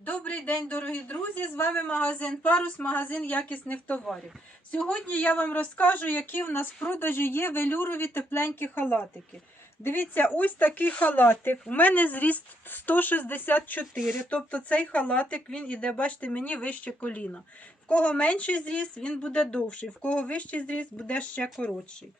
Добрий день, дорогі друзі! З вами магазин Парус, магазин якісних товарів. Сьогодні я вам розкажу, які в нас в продажі є велюрові тепленькі халатики. Дивіться, ось такий халатик. У мене зріст 164, тобто цей халатик він іде, бачите, мені вище коліна. В кого менший зріст, він буде довший, в кого вищий зріст, буде ще коротший.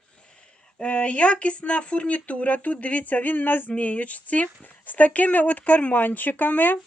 Е, якісна фурнітура. Тут дивіться, він на зміючці з такими от карманчиками.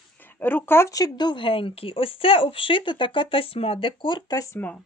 Рукавчик довгенький. Ось це обшита така тасьма, декор тасьма.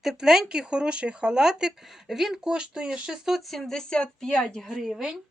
Тепленький, хороший халатик. Він коштує 675 гривень.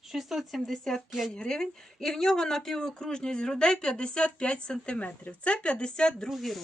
675 гривень. І в нього напівокружність грудей 55 см. Це 52 розмір.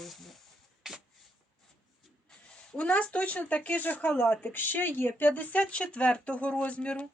У нас точно такий же халатик. Ще є 54 розміру.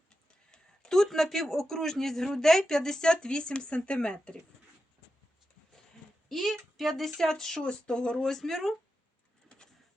Тут напівокружність грудей 58 см. І 56 розміру.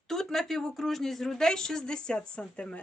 Тут напівокружність грудей 60 см.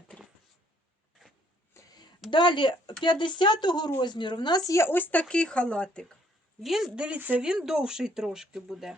Далі 50 розміру в нас є ось такий халатик. Він, дивіться, він довший трошки буде.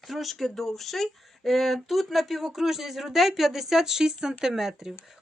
Трошки довший. Е, Тут напівокружність грудей 56 см.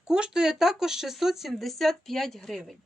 Коштує також 675 гривень.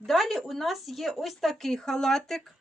Далі у нас є ось такий халатик.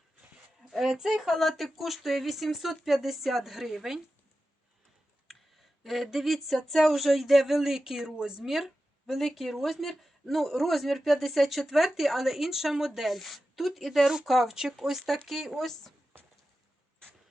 Е, Цей халатик коштує 850 гривень. Е, Дивіться, це вже йде великий розмір. Великий розмір. Ну, розмір 54, але інша модель. Тут іде рукавчик ось такий ось.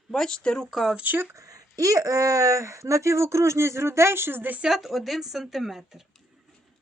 Бачите, рукавчик. І е, напівокружність грудей 61 см.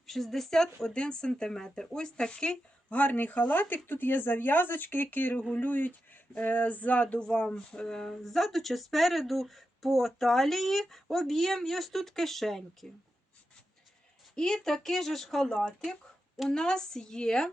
61 см. Ось такий гарний халатик. Тут є зав'язочки, які регулюють е, ззаду вам, е, ззаду чи спереду по талії об'єм, і ось тут кишеньки. І такий же ж халатик у нас є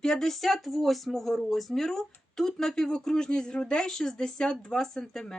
58 розміру. Тут напівокружність грудей 62 см.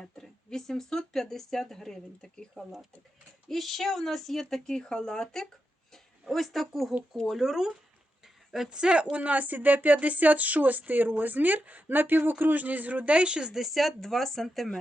850 гривень такий халатик. І ще у нас є такий халатик ось такого кольору. Це у нас іде 56 розмір, напівокружність грудей 62 см.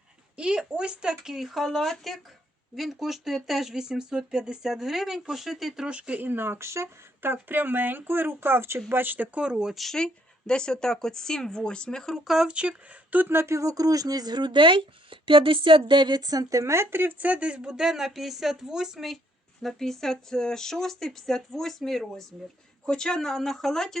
І ось такий халатик. Він коштує теж 850 гривень, пошитий трошки інакше. Так, пряменько, рукавчик, бачите, коротший. Десь отак от 7 восьмих рукавчик. Тут напівокружність грудей 59 см. Це десь буде на 58 на 56 58 розмір. Хоча на, на халаті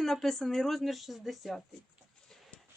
написаний розмір 60.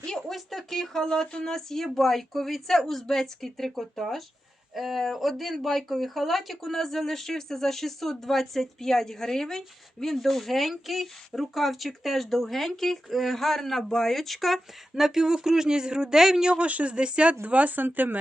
І ось такий халат у нас є байковий. Це узбецький трикотаж. Е, Один байковий халатик у нас залишився за 625 гривень. Він довгенький, рукавчик теж довгенький, е, гарна байочка. Напівокружність грудей в нього 62 см.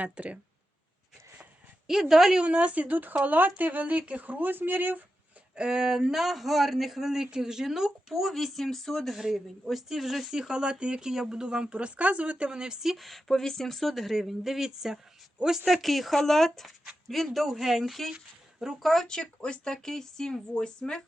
І далі у нас йдуть халати великих розмірів е, на гарних великих жінок по 800 гривень. Ось ці вже всі халати, які я буду вам розказувати, вони всі по 800 гривень. Дивіться, ось такий халат, він довгенький, рукавчик ось такий 7 восьмих,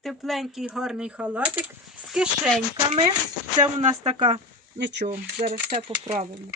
тепленький гарний халатик з кишеньками. Це у нас така, нічого, зараз все поправимо.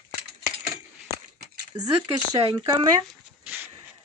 З кишеньками.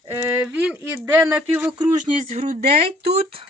Е, Він іде на півокружність грудей тут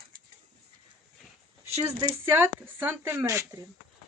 60 сантиметрів.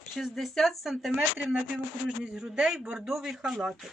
60 сантиметрів на півокружність грудей бордовий халатик.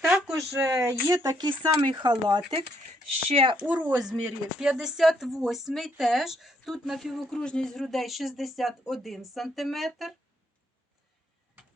Також е, є такий самий халатик ще у розмірі 58 теж. Тут на півокружність грудей 61 сантиметр.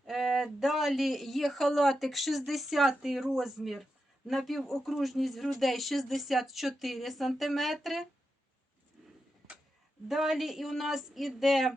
Е, Далі є халатик 60 розмір напівокружність грудей 64 см. Далі і у нас іде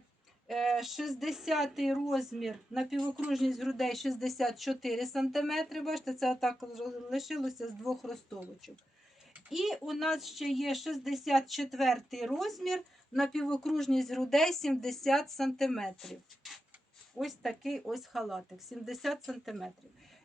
60 розмір напівокружність грудей 64 см. Бачите, це отак лишилося з двох ростовочок. І у нас ще є 64 розмір напівокружність грудей 70 см. Ось такий ось халатик, 70 см.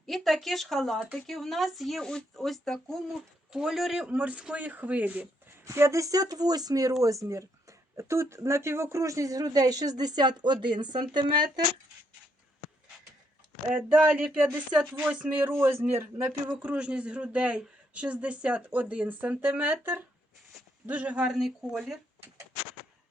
І такі ж халатики в нас є ось, ось такому кольорі морської хвилі. 58 розмір. Тут напівокружність грудей 61 см. Е, Далі 58 розмір напівокружність грудей 61 см. Дуже гарний колір.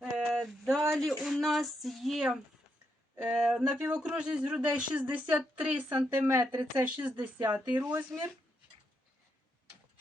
Е, Далі у нас є напівокружність грудей 63 см, це 60 розмір.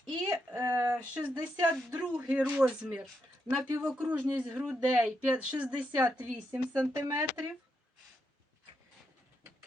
І е, 62 розмір напівокружність грудей 68 см.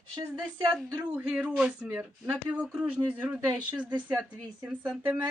62 розмір напівокружність грудей 68 см.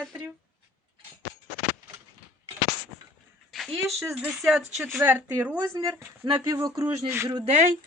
І 64 розмір напівокружність грудей,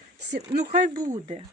ну хай буде.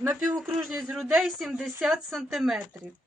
Напівокружність грудей 70 см.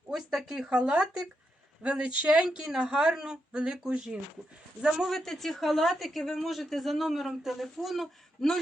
Ось такий халатик величенький на гарну велику жінку. Замовити ці халатики ви можете за номером телефону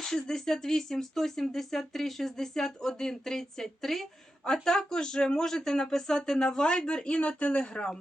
068 173 61 33, а також можете написати на Viber і на Telegram.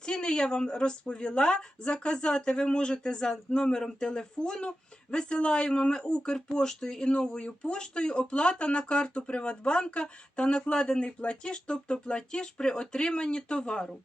Ціни я вам розповіла. Заказати ви можете за номером телефону. Висилаємо ми Укрпоштою і новою поштою. Оплата на карту Приватбанка та накладений платіж, тобто платіж при отриманні товару.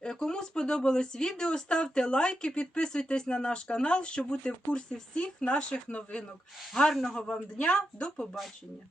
Е, Кому сподобалось відео, ставте лайки, підписуйтесь на наш канал, щоб бути в курсі всіх наших новинок. Гарного вам дня, до побачення!